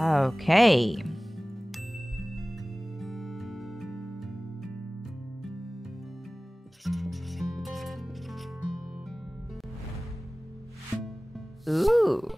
Okay. Ooh.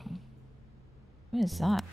What is that?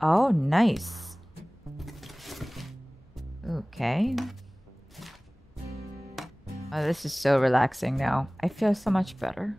Oh, nice. Okay. Oh, this is so relaxing now. I feel so much better.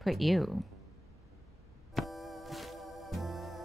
Put you?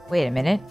Wait a minute.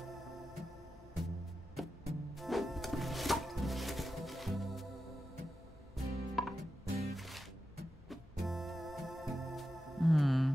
Hmm.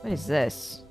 What is this?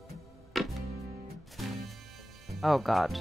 Oh god.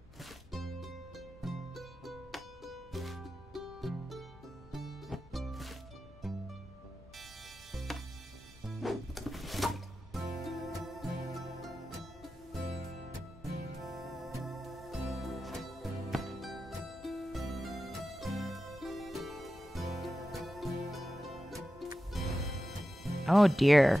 Oh dear.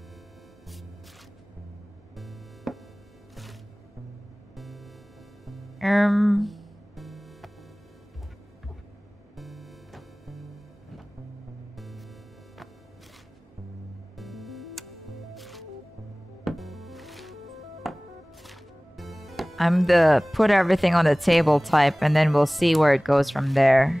I'm the put everything on the table type and then we'll see where it goes from there.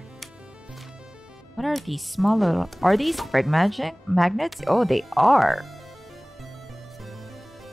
What are these small little... Are these frig magic magnets? Oh, they are.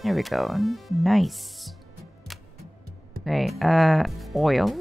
There we go. Nice. Okay, uh, oil.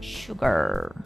Sugar.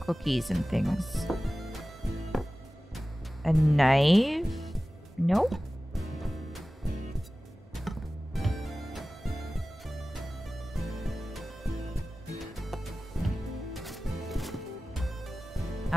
Cookies and things. A knife? Nope.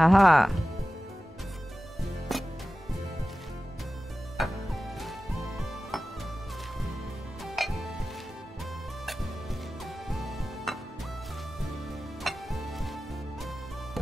Aha.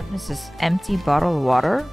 This is empty bottle of water.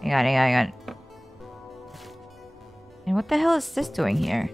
Hang on, hang on, hang on. And what the hell is this doing here?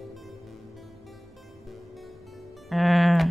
Uh,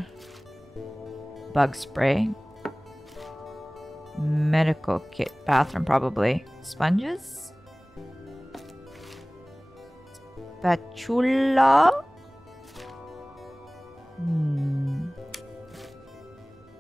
bug spray. Medical kit. Bathroom, probably. Sponges? Spatula? Hmm.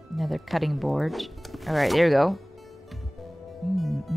Another cutting board. Alright, there we go. Mm,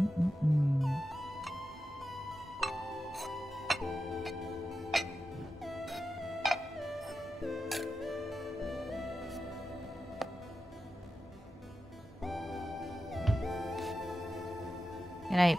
Can I...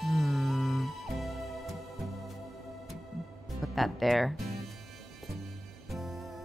Hmm... Put that there.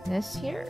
This here?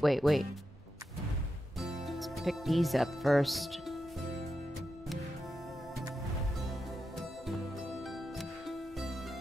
Wait, wait. Let's pick these up first.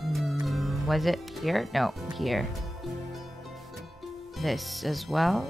Hmm, was it here? No, here. This as well.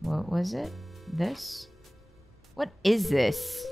What was it? This? What is this?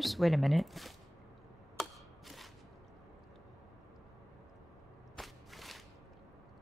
Wait a minute.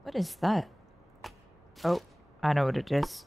What is that? Oh, I know what it is.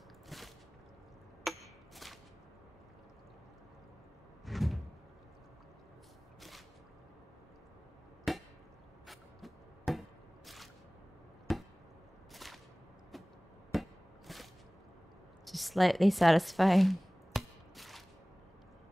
Just slightly satisfying.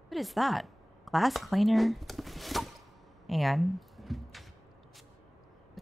What is that? Glass cleaner? Hang on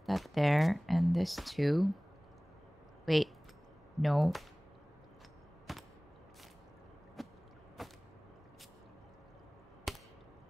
that there and this too. Wait, no.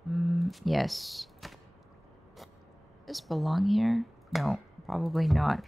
Mm, yes. Does this belong here? No, probably not.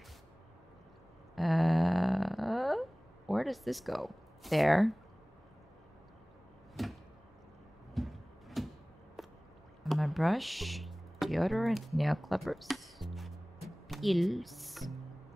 Uh, where does this go? There. My brush, deodorant, nail clippers pills,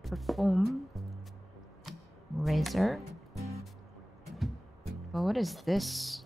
perfume, razor. Well, what is this?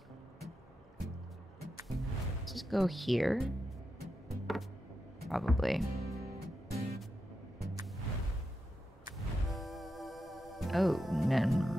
Just go here. Probably. Oh, no.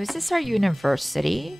Is this our university?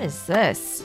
What is this?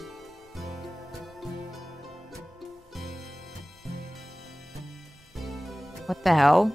What the hell?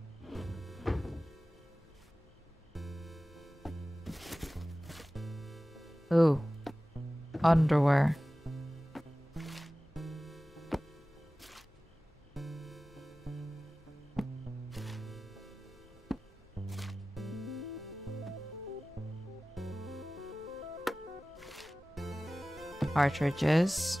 Cartridges,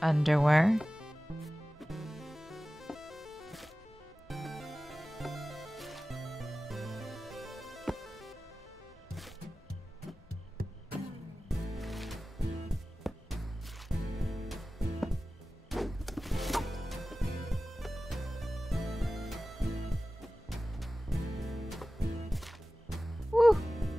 underwear,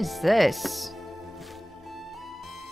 is this?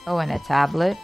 Oh, and a tablet.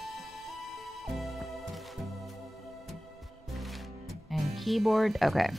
And keyboard. Okay.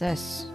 This?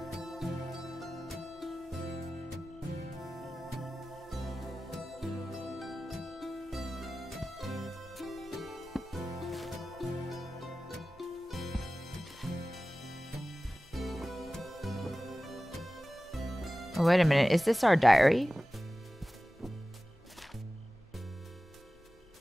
Oh, wait a minute. Is this our diary?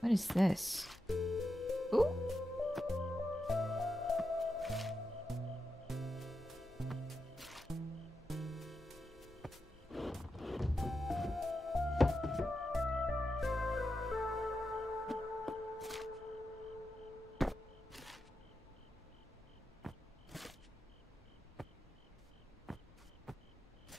What is this?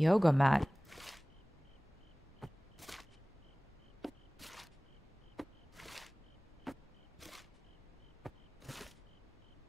Yoga mat.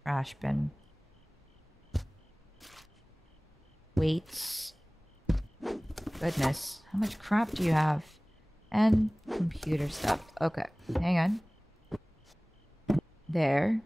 Trash bin. Weights. Goodness. How much crap do you have? And computer stuff. Okay. Hang on. There.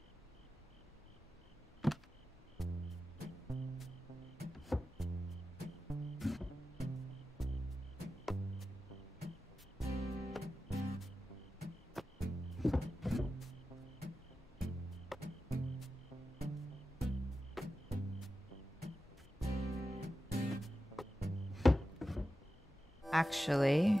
Actually,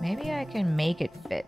maybe I can make it fit.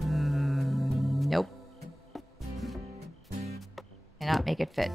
Mm, nope. Cannot make it fit.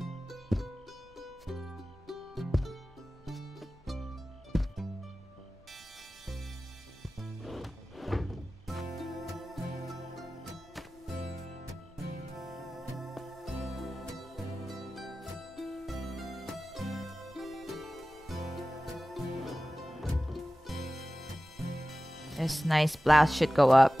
This nice blast should go up.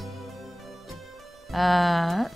Uh.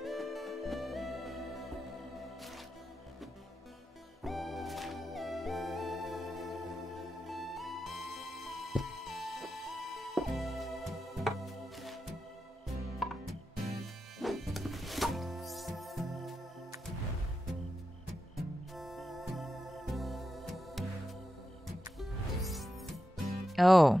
Oh.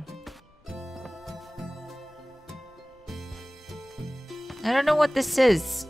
I don't know what this is.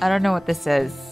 I don't know what this is.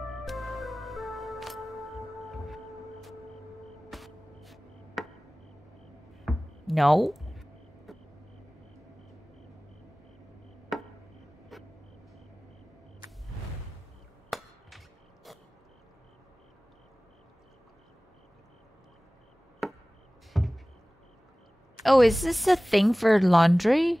Oh, is this a thing for laundry?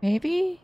Maybe?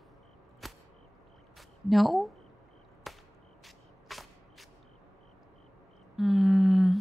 No? Hmm.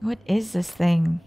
What is this thing?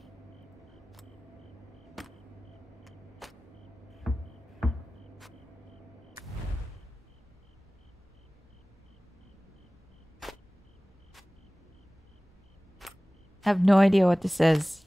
Have no idea what this is.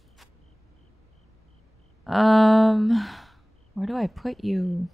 Um, where do I put you?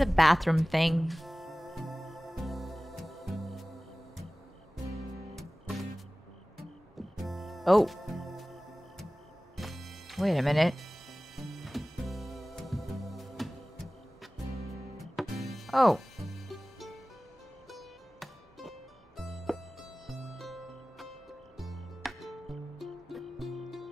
A bathroom thing? Oh. Wait a minute. Oh.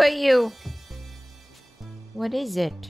Do you? What is it?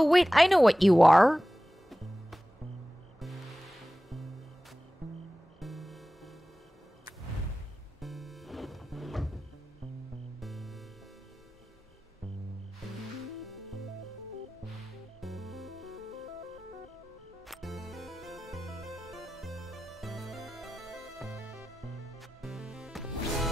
Oh, wait, I know what you are.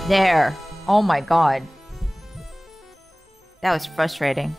There. Oh my god. That was frustrating.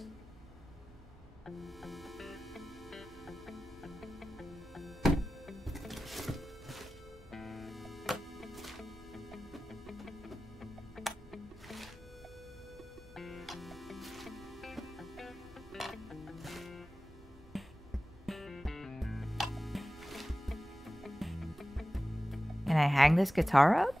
Can I hang this guitar up?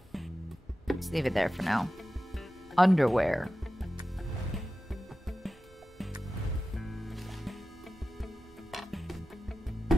Let's leave it there for now. Underwear.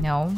No.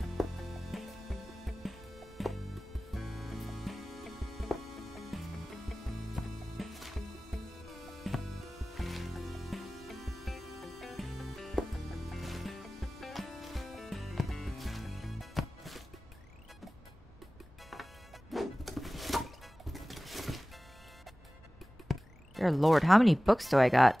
Dear lord, how many books do I got?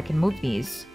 I can move these.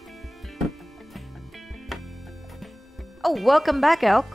Oh, welcome back, Elk.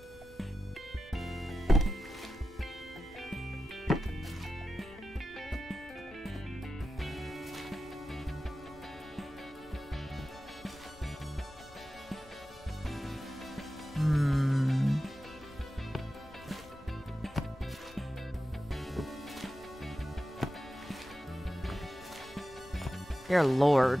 Dear lord.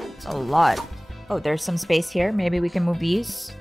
It's a lot. Oh, there's some space here. Maybe we can move these.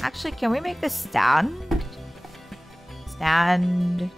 Actually, can we make this stand? Stand.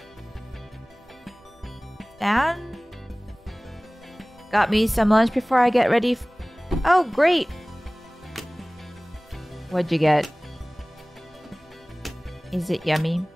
Stand. Got me some lunch before I get ready. oh, great. What'd you get? Is it yummy?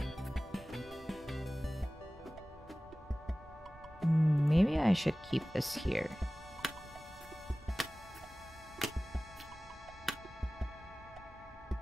Keep this here.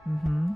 Mm-hmm.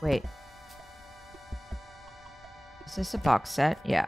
Wait. Is this a box set? Yeah.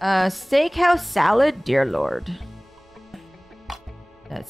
Uh, steakhouse salad? Dear lord.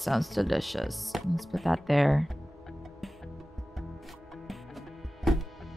Sounds delicious. Let's put that there.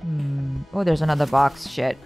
Hmm. Oh, there's another box. Shit.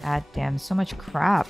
God damn, so much crap.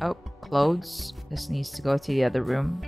Oh, clothes. This needs to go to the other room.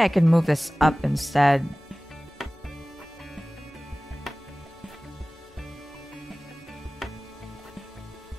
I can move this up instead.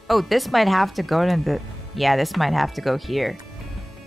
Oh, this might have to go in the... Yeah, this might have to go here.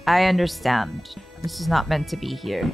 I understand. This is not meant to be here.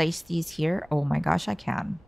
Place these here? Oh my gosh, I can.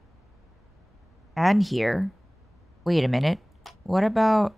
And here. Wait a minute. What about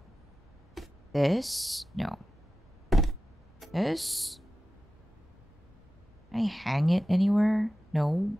this? No. This? Can I hang it anywhere? No.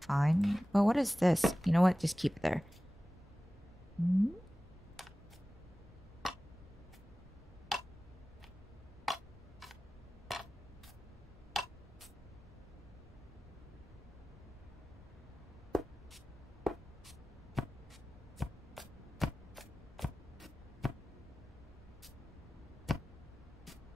Fine. But what is this? You know what? Just keep it there. Hmm?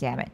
Damn it.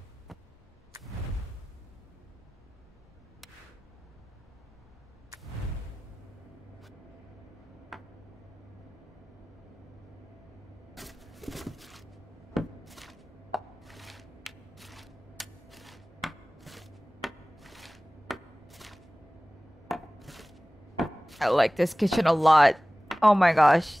I like this kitchen a lot. Oh my gosh.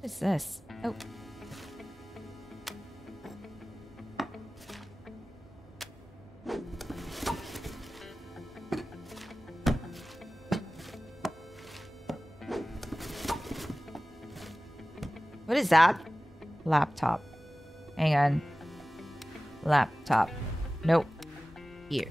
What is this? Oh. What is that? Laptop. Hang on. Laptop. Nope. Here.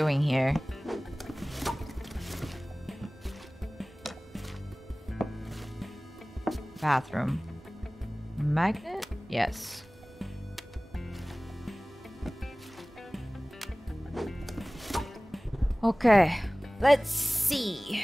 Doing here? Bathroom. Magnet? Yes. Okay, let's see.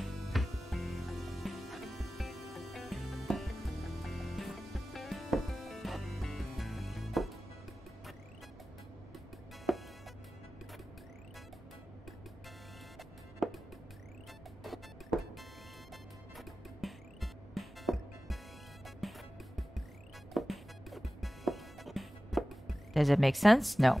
Does it make sense? No.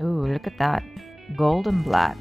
Ooh, look at that. Gold and black.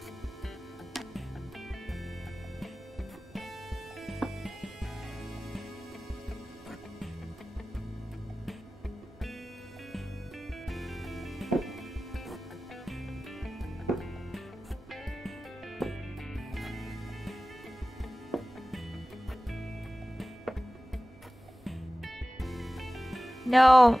No.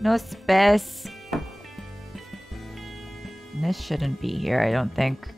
No space. This shouldn't be here, I don't think.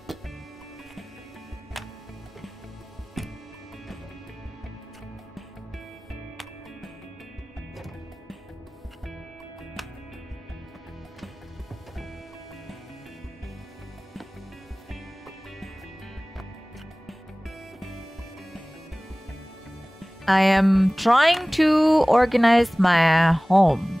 I am trying to organize my home.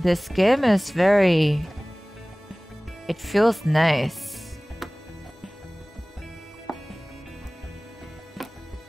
This game is very... It feels nice.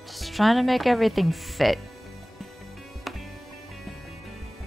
Just trying to make everything fit.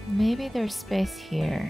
Maybe there's space here.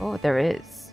Oh, there is.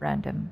Random.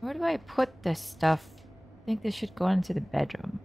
Where do I put this stuff? I think this should go into the bedroom.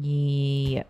Yeah.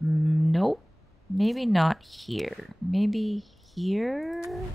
Nope. Maybe not here. Maybe here?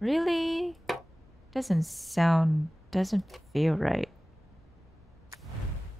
Really? Doesn't sound... Doesn't feel right.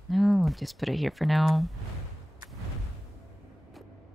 No, just put it here for now.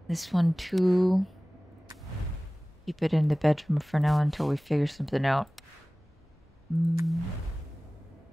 This one too. Keep it in the bedroom for now until we figure something out. Mm.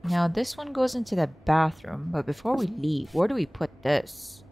Now this one goes into the bathroom, but before we leave, where do we put this?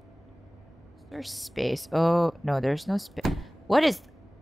Is there space? Oh, no, there's no space. What is...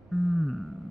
Hmm.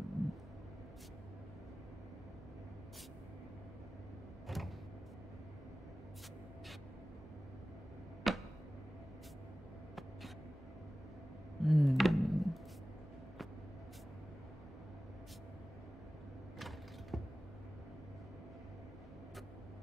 Hmm.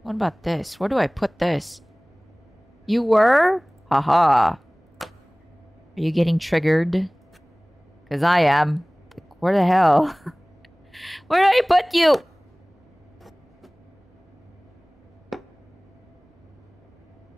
What about this? Where do I put this? You were? Haha. Are you getting triggered? Because I am. Where the hell? Where did I put you?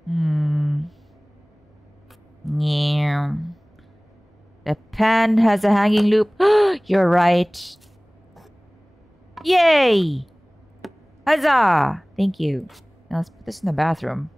Hmm. Yeah. The pan has a hanging loop. You're right. Yay! Huzzah! Thank you. Now let's put this in the bathroom.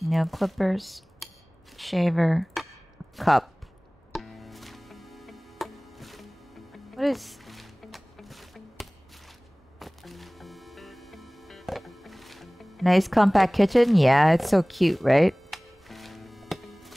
Nail clippers, shaver, cup. What is... Nice compact kitchen? Yeah, it's so cute, right?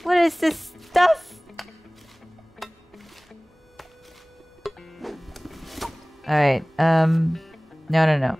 What is this stuff? Alright, um... No, no, no.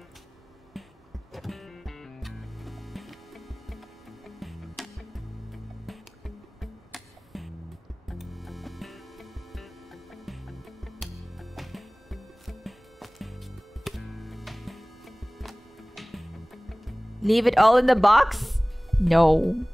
Leave it all in the box? No.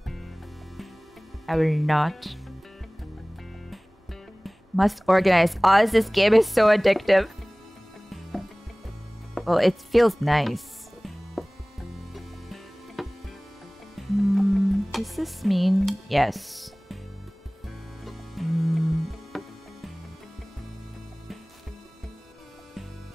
I will not. Must organize. Oz, this game is so addictive. Well, it feels nice. Mm, does this mean... Yes. Mm.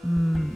Mm.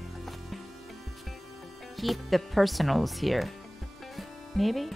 Keep the personals here. Maybe?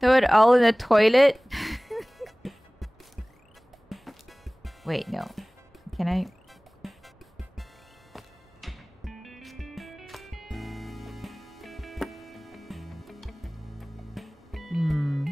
Throw it all in the toilet? Wait, no. Can I... Hmm.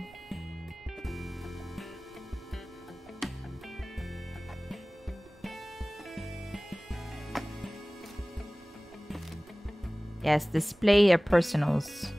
Yes, display your personals.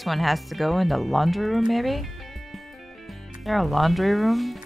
This one has to go in the laundry room, maybe? Is there a laundry room?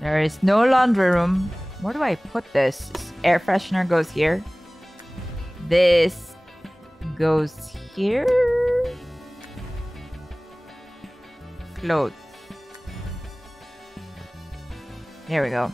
There is no laundry room. Where do I put this? Air freshener goes here. This goes here. Clothes. There we go.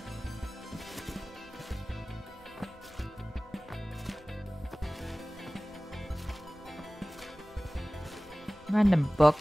Random book.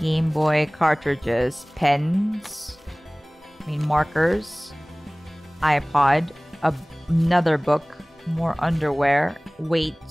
Game Boy cartridges, pens, I mean markers, iPod, another book, more underwear, weights.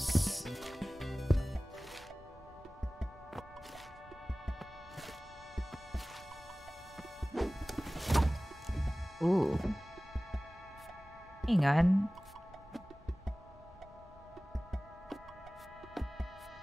On.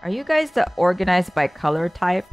Are you guys the organized by color type?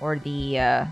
Or the, uh...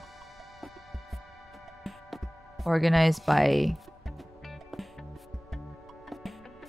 Organized by...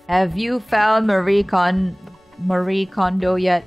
Have you found Marie Con... Marie Kondo yet?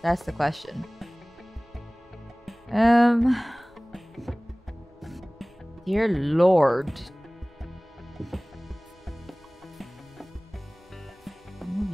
That's the question. Um... Dear Lord.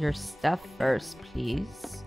Your stuff first, please.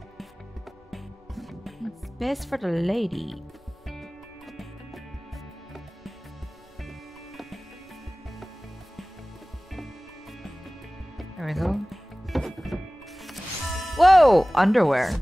It's best for the lady. There we go. Whoa! Underwear.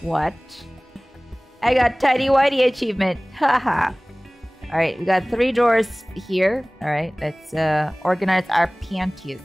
What? I got Tidy Whitey achievement. Haha. Alright, we got three drawers here. Alright, let's uh, organize our panties.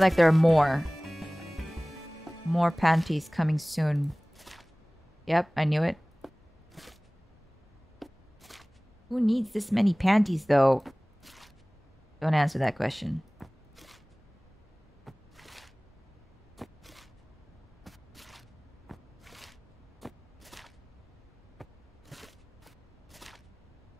Feel like there are more. More panties coming soon. Yep, I knew it. Who needs this many panties, though? Don't answer that question.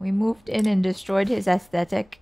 We moved in and destroyed his aesthetic.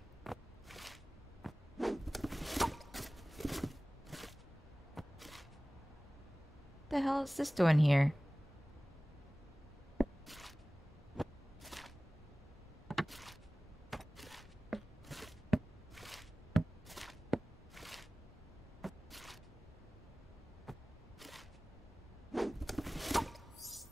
the hell is this doing here?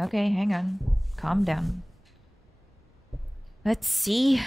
Okay, hang on. Calm down. Let's see.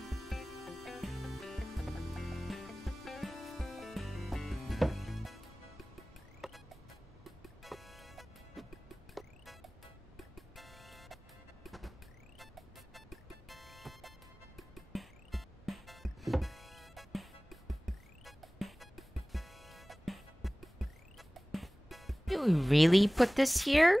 We really put this here?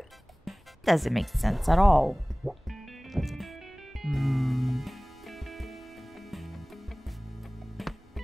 Doesn't make sense at all. Hmm.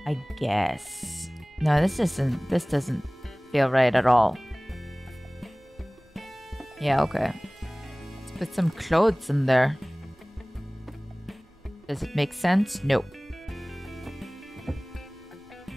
I guess. No, this isn't. This doesn't feel right at all. Yeah, okay. Let's put some clothes in there. Does it make sense? No.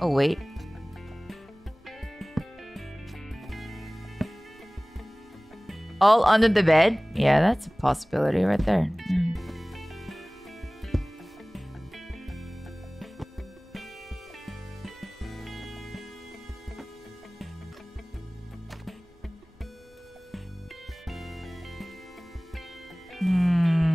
Oh, wait. All under the bed? Yeah, that's a possibility right there.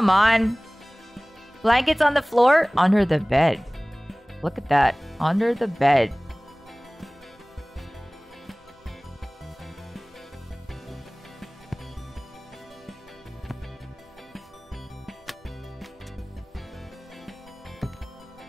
Come on. Blankets on the floor? Under the bed. Look at that. Under the bed.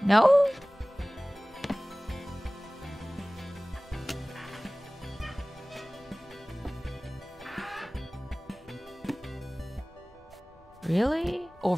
No?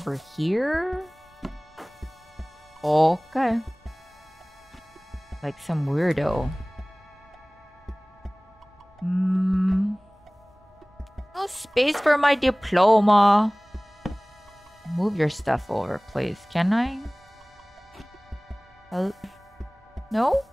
Over here? Okay. Like some weirdo. Hmm. No space for my diploma. Move your stuff over, please. Can I? No?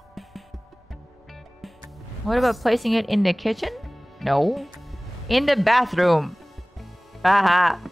What about placing it in the kitchen? No. In the bathroom. Haha.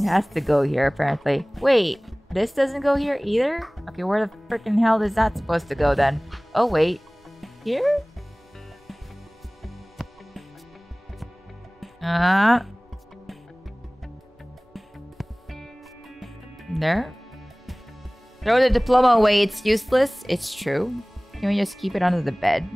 It has to go here, apparently. Wait, this doesn't go here either? Okay, where the freaking hell is that supposed to go then? Oh, wait. Here? Uh, there? Throw the diploma away, it's useless. It's true. Can we just keep it under the bed?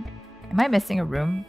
Am I missing a room?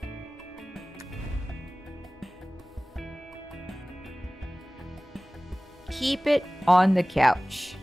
Keep it on the couch.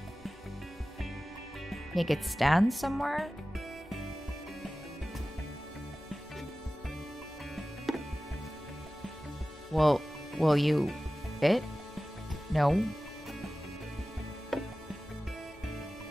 Make it stand somewhere? Will, will you fit? No.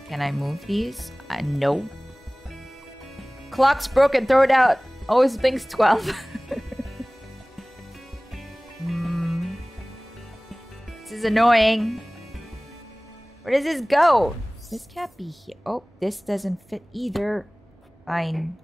Can I move these? Uh, no. Clock's broken, throw it out. Always thinks 12. This is annoying. Where does this go? This can't be here. Oh, this doesn't fit either. Fine.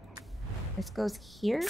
This goes here?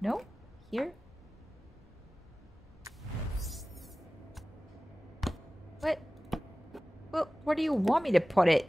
No? Here? What? Well, where do you want me to put it?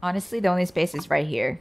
Honestly, the only space is right here.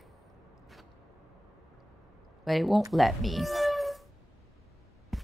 But it won't let me.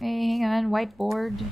Hey, hang on. Whiteboard.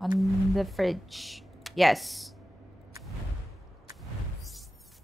On the fridge. Yes.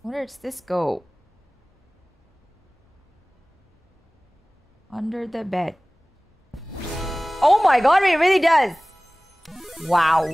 Where does this go? Under the bed. Oh my god, it really does! Wow.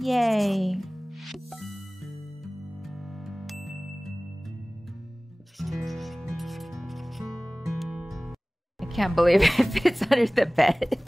Yay. Can't believe it fits under the bed.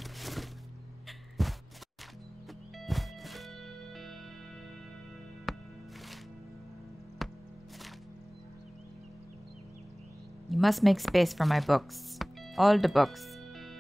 You must make space for my books. All the books.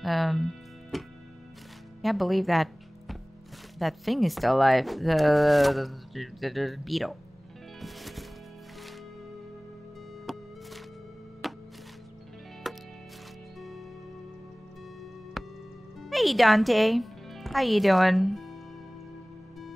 Um, can't believe that that thing is still alive. The, the, the, the beetle. Dante, how you doing?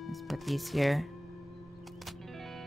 Let's put these here.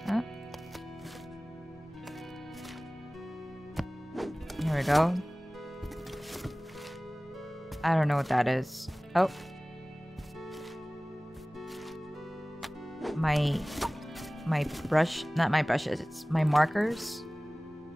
Huh? Here we go. I don't know what that is. Oh. My my brush, not my brushes, it's my markers,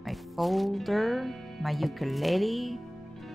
my folder, my ukulele,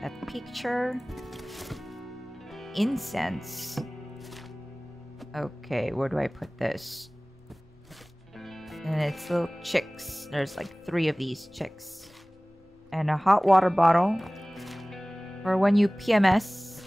a picture, incense. Okay, where do I put this? And it's little chicks. There's like three of these chicks. And a hot water bottle for when you PMS.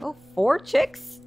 Oh, four chicks?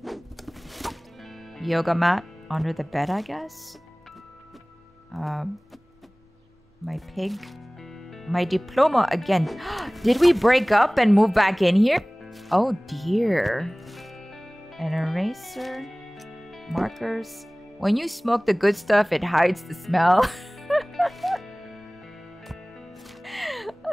Yoga mat under the bed, I guess? Um, my pig. My diploma again. Did we break up and move back in here? Oh dear. An eraser. Markers. When you smoke the good stuff, it hides the smell.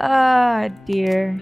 ah, dear.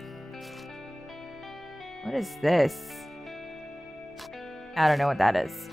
What is this? I don't know what that is.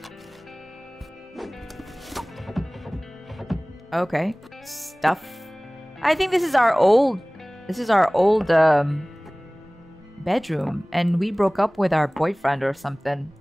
Okay. Stuff. I think this is our old... This is our old, um... Bedroom. And we broke up with our boyfriend or something.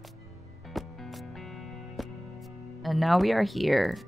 And now we are here.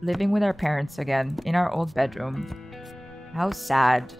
Living with our parents again. In our old bedroom. How sad.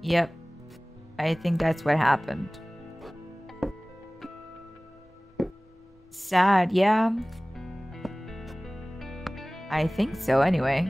Yep. I think that's what happened. sad, yeah. I think so, anyway.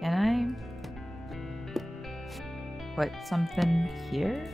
Can I put something here?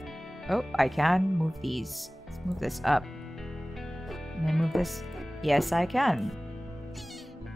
Oh, I can move these. Let's move this up. Can I move this? Yes, I can.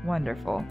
Wonderful.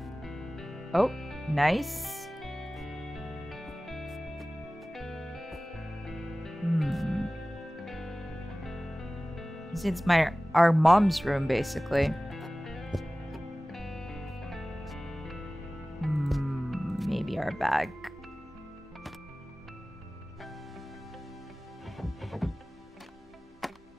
Oh, nice. Hmm. It's my our mom's room, basically. Our bag.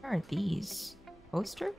What are these? Poster?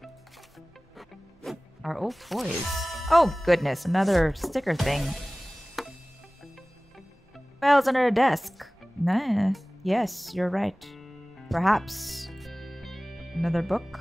Our old toys. Oh, goodness. Another sticker thing. It's under a desk. Nah. Yes, you're right. Perhaps. Another book?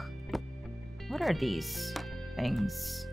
What are these things?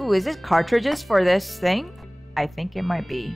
Ooh, is it cartridges for this thing? I think it might be.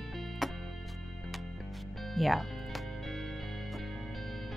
Yeah.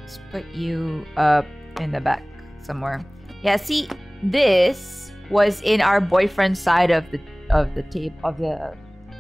Let's put you up in the back somewhere. Yeah, see, this was in our boyfriend's side of the of the tape of the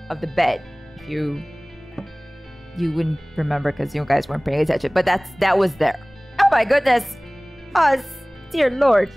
of the bed. If you you wouldn't remember because you guys weren't paying attention, but that's that was there. Oh my goodness! us, dear Lord.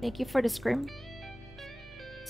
Thank you for the scream.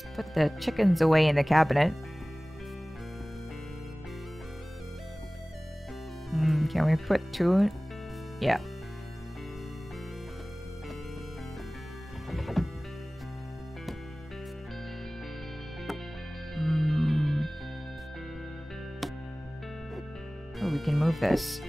Let's put the chickens away in the cabinet. Mm, can we put two? Yeah. Mm. Oh, we can move this.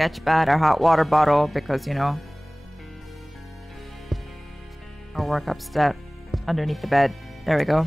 Sketch pad, our hot water bottle, because, you know, our workup step underneath the bed. There we go.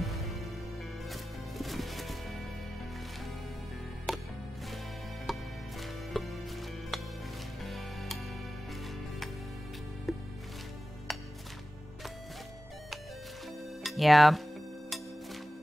Yeah.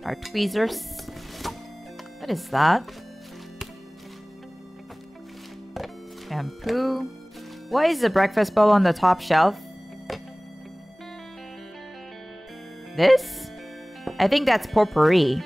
Our tweezers. What is that? Shampoo. Why is the breakfast bowl on the top shelf? This? I think that's potpourri.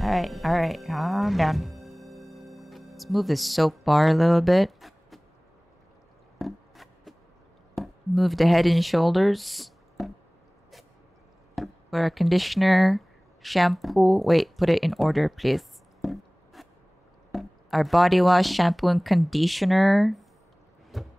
Alright, alright, calm down. Let's move the soap bar a little bit. Move the head and shoulders. For a conditioner shampoo. Wait, put it in order, please. Our body wash, shampoo, and conditioner.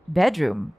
Bedroom.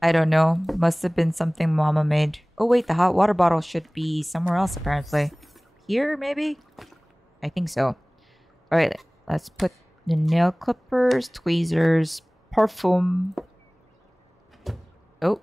I don't know. Must have been something Mama made. Oh wait, the hot water bottle should be somewhere else apparently. Here, maybe? I think so. Alright, let's put the nail clippers, tweezers, parfum. Oh,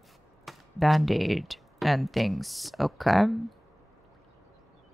band-aid and things. Okay.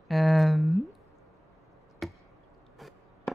Um,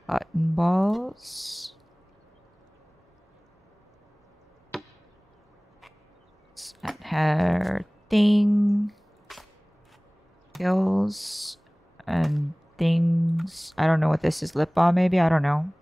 cotton balls. That hair thing. Pills and things. I don't know what this is. Lip balm, maybe? I don't know.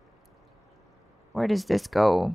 Where does this go?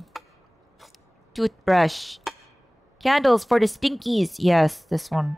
Toothbrush. Candles for the stinkies. Yes, this one.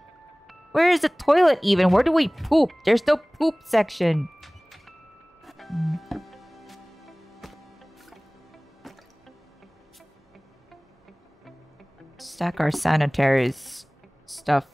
Where is the toilet even? Where do we poop? There's no poop section. Stack our sanitaries stuff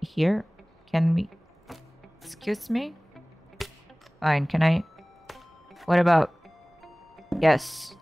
here. Can we... Excuse me? Fine, can I... What about... Yes.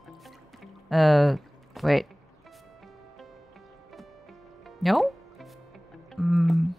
Uh, wait. No? Mm.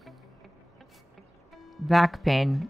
Back pain.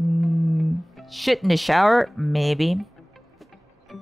Mm. Shit in the shower? Maybe.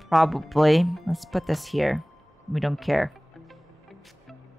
Probably. Let's put this here. We don't care.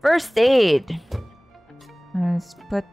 First aid. Let's put...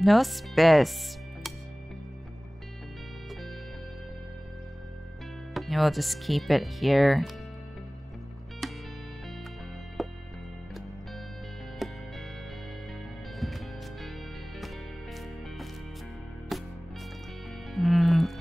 No space. We'll just keep it here.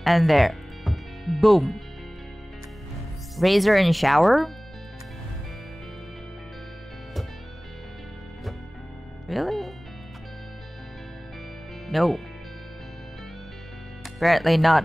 And there. Boom. Razor and shower? Really? No. Apparently not.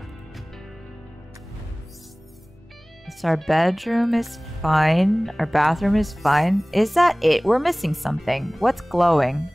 So our bedroom is fine. Our bathroom is fine. Is that it? We're missing something. What's glowing?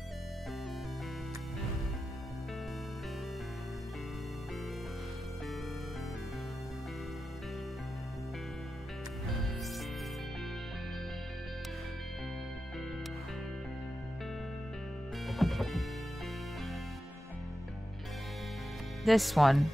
This one.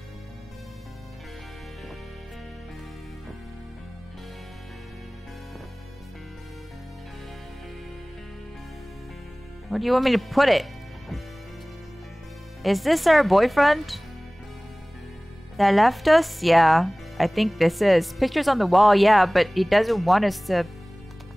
Where do you want me to put it? Is this our boyfriend? That left us? Yeah, I think this is. Pictures on the wall, yeah, but he doesn't want us to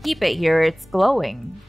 keep it here. It's glowing.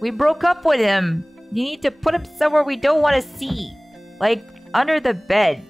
We broke up with him. You need to put him somewhere we don't want to see. Like, under the bed.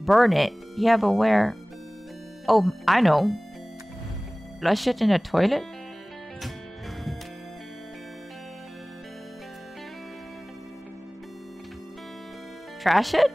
Burn it. Yeah, but where? Oh, I know. Flush it in a toilet? Trash it?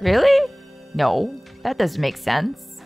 Really? No, that doesn't make sense.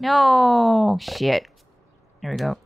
No, shit. There we go.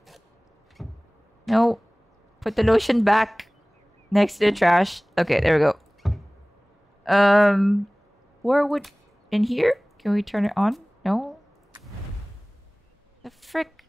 No, put the lotion back next to the trash. Okay, there we go. Um, where would... In here? Can we turn it on? No? The frick?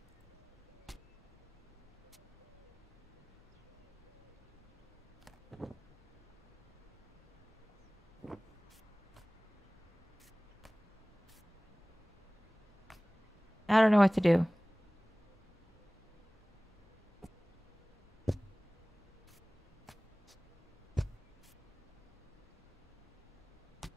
I don't know what to do.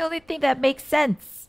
The only thing that makes sense.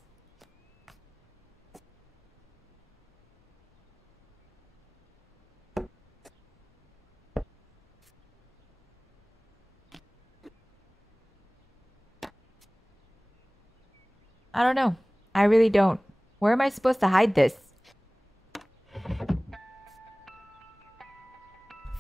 I don't know. I really don't. Where am I supposed to hide this?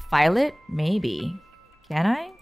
File it? Maybe. Can I?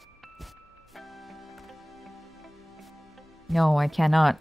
No, I cannot.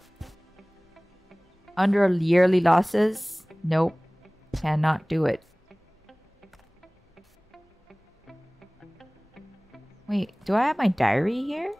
Under yearly losses? Nope. Cannot do it. Wait, do I have my diary here?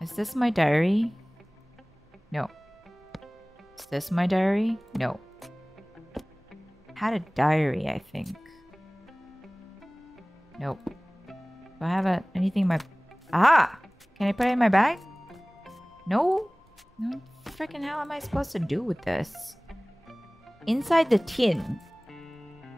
Is this my diary? No. Is this my diary? No. Had a diary, I think. Nope. Do I have a, anything in my... Ah! Can I put it in my bag? No? No? Freaking hell am I supposed to do with this? Inside the tin.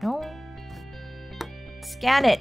No? Scan it.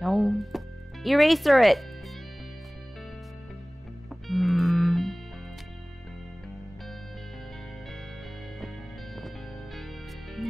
No. Eraser it. Hmm.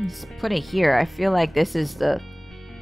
Just put it here. I feel like this is the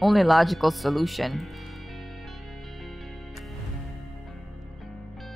only logical solution.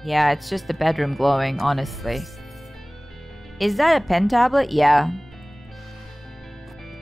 Yeah, it's just the bedroom glowing, honestly. Is that a pen tablet? Yeah.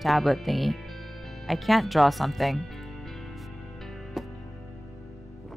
Tablet thingy. I can't draw something.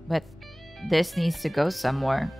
But this needs to go somewhere.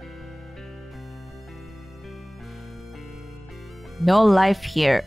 No life here.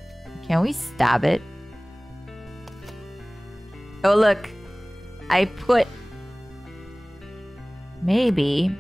Can we stab it? Oh, look. I put... Maybe...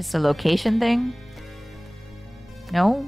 Just a location thing? No?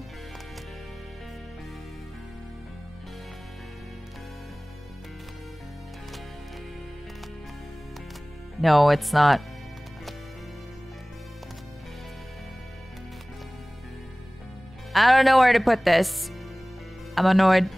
No, it's not. I don't know where to put this. I'm annoyed.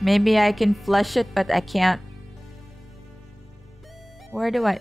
Maybe I can flush it, but I can't. Where do I...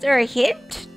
there a hint?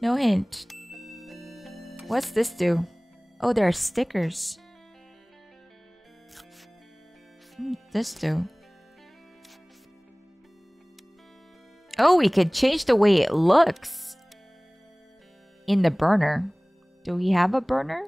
No hint. What's this do? Oh, there are stickers. Hmm, this do? Oh, we could change the way it looks in the burner. Do we have a burner?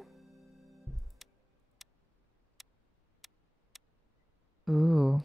Ooh.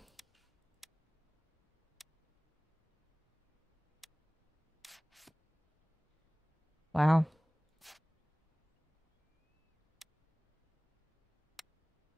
Wow.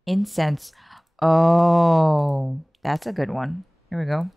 Incense. Oh, that's a good one. Here we go.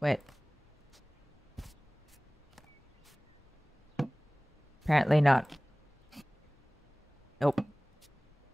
Wait. Apparently not. Nope.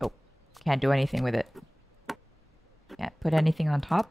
Nope. Can't do anything with it. Can't put anything on top.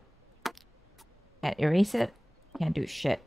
Can't erase it. Can't do shit.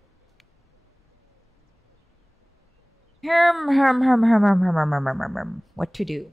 What to do?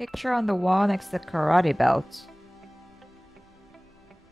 Picture on the wall next to the karate belt.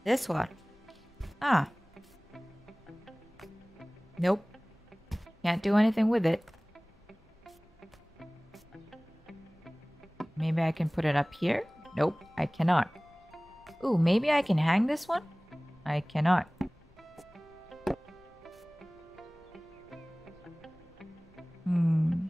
This one. Ah. Nope. Can't do anything with it. Maybe I can put it up here? Nope, I cannot. Ooh, maybe I can hang this one? I cannot. Hmm.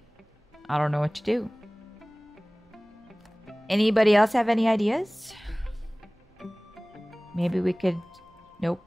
I don't know what to do. Anybody else have any ideas? Maybe we could... Nope.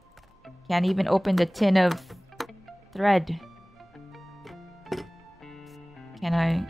Can't even open the tin of thread. Can I...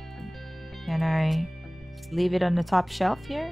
Can I leave it on the top shelf here?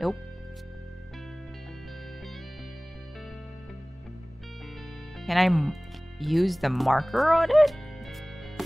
Nope. Can I use the marker on it?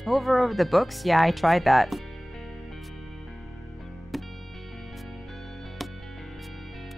Over over the books? Yeah, I tried that.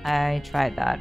I tried that.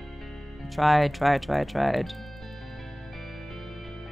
Tried, tried, tried, tried.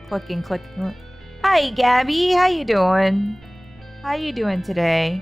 Clicking, clicking. Hi, Gabby. How you doing? How you doing today?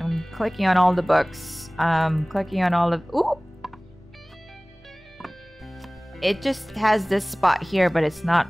I'm clicking on all the books. Um, clicking on all of... Ooh! It just has this spot here, but it's not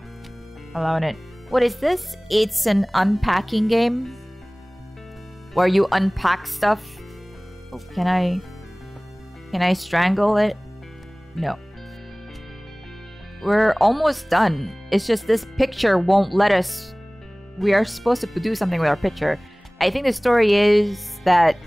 allowing it. What is this? It's an unpacking game where you unpack stuff. Oh, can I can I strangle it? No. We're almost done. It's just this picture won't let us we are supposed to do something with our picture. I think the story is that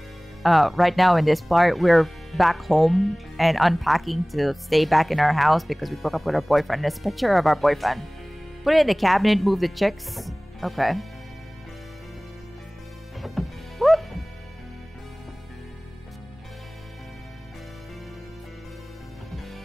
uh, right now in this part we're back home and unpacking to stay back in our house because we broke up with our boyfriend. This picture of our boyfriend. Put it in the cabinet, move the chicks. Okay.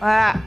Ah.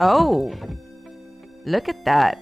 Oh. Look at that.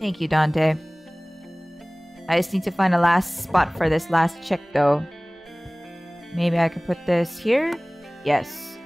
Thank you, Dante. I just need to find a last spot for this last check, though. Maybe I could put this here? Yes.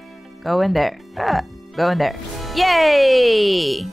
Go in there. Ah, go in there. Yay!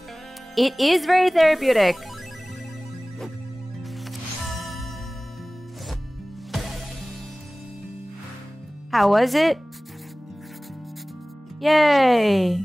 It is very therapeutic. How was it? Yay!